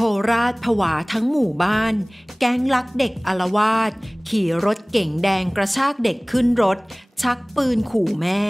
โคราชผวาทั้งหมู่บ้าน แก๊งลักเด็กอลวาด ขี่รถเก่งแดงกระชากเด็กขึ้นรถ ชักปืนขู่แม่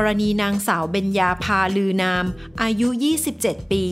กรณีนางสาวเบญญาพาลือนาม อายุ 27 ปี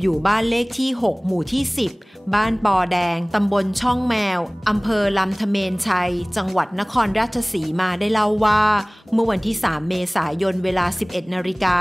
อยู่บ้านเลขที่ 6 หมู่ที่ 10 บ้านปอแดง ตำบลช่องแมว อำเภอลำธเมนชัย จังหวัดนครราชสีมาได้เล่าว่า เมื่อวันที่ 3 เมษายนเวลา 11 นาฬิกา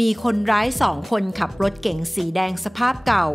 มีคนร้ายสองคนขับรถเก๋งสีแดงสภาพเก่า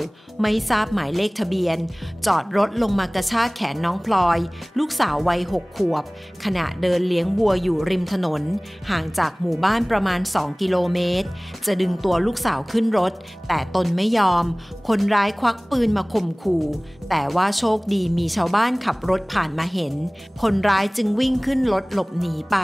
ไม่ทราบหมายเลขทะเบียน จอดรถลงมากระชากแขนน้องพลอย ลูกสาววัย 6 ขวบ ขณะเดินเลี้ยงวัวอยู่ริมถนน ห่างจากหมู่บ้านบ้านประมาณ 2 กิโลเมตร จะดึงตัวลูกสาวขึ้นรถ แต่ตนไม่ยอม คนร้ายควักปืนมาข่มขู่ แต่ว่าโชคดีมีชาวบ้านขับรถผ่านมาเห็น คนร้ายจึงวิ่งขึ้นรถหลบหนีไป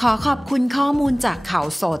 ขอขอบคุณข้อมูลจากข่าวสด